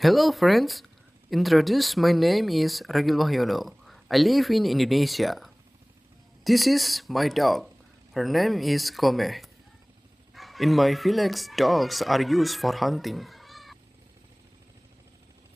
Hello friends, introduce my name is Ragil Wahyono. I live in Indonesia. This is my dog. Her name is Kome. In my village, dogs are used for hunting.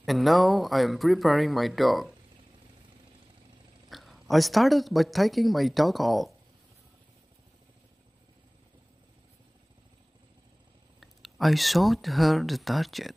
And now I am preparing my dog. I started by taking my dog out. I showed her the target.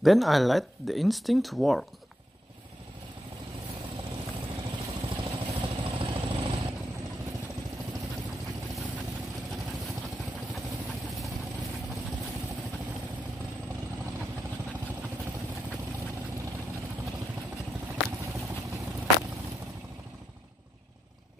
Then I let the instinct work.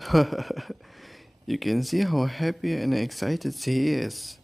you can see how happy and excited she is.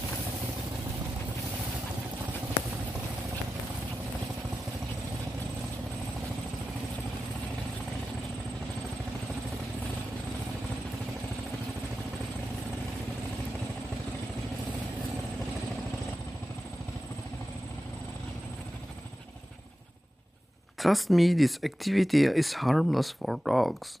Trust me, this activity is harmless for dogs.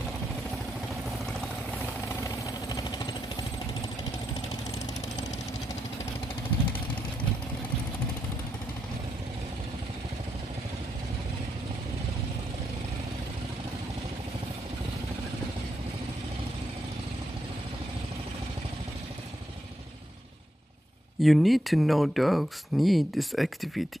You need to know dogs need this activity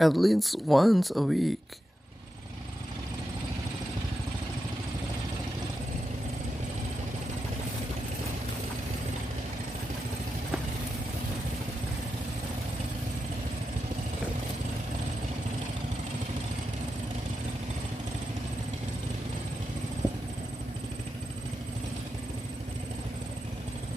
at least once a week.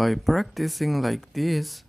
By practicing like this,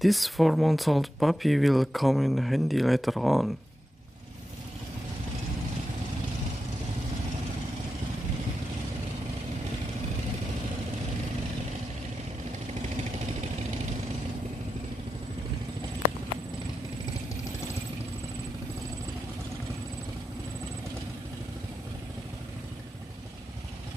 this four month old puppy will come in handy later on.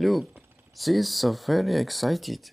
Look, she is so very excited.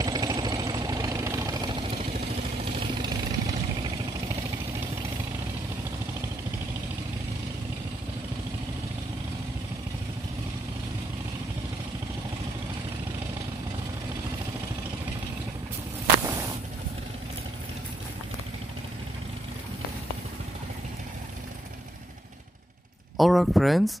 Alright friends,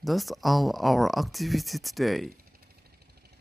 that's all our activity today.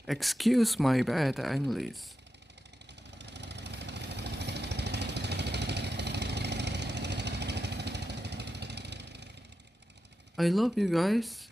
Excuse my bad English. I love you guys.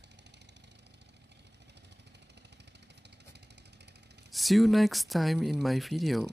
See you next time in my video.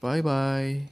Bye bye.